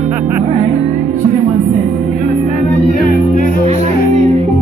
All right. She didn't want to sit. You gotta stand up. Yeah, stand up.